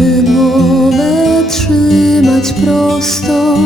By głowę trzymać prosto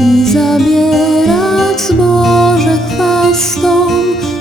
I zabierać zboże chwastą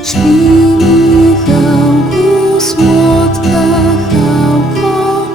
Śpi mi chałku słodka chałko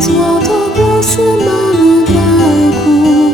Złotogłosy mamy grajku.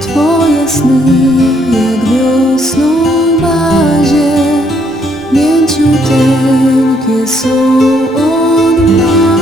Twoje sny jak wiosną bazie Mięciuteńkie są od nas.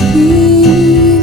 Śpi,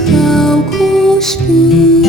Michałku, śpi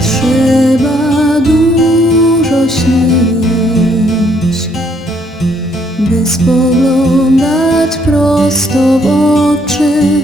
Trzeba dużo śnić By spoglądać prosto w oczy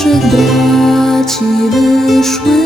Starszych braci wyszły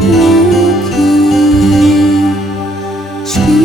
półki. Śpi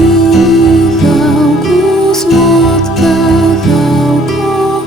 Michałku, słodka chałko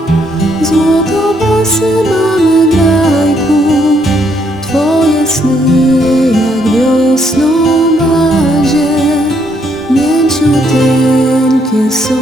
Złotowłosy mamy grajku Twoje sny jak wiosną bazie. Mięciuteńkie są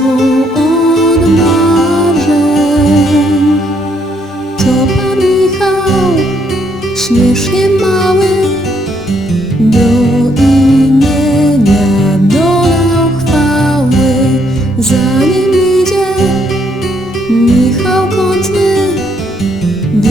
śmiesznie mały. Do imienia dolał chwały Za nim idzie Michał Kątny w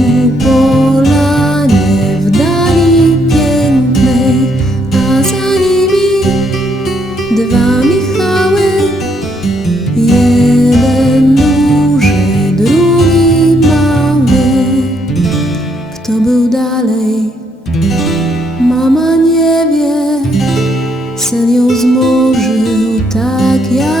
Yeah.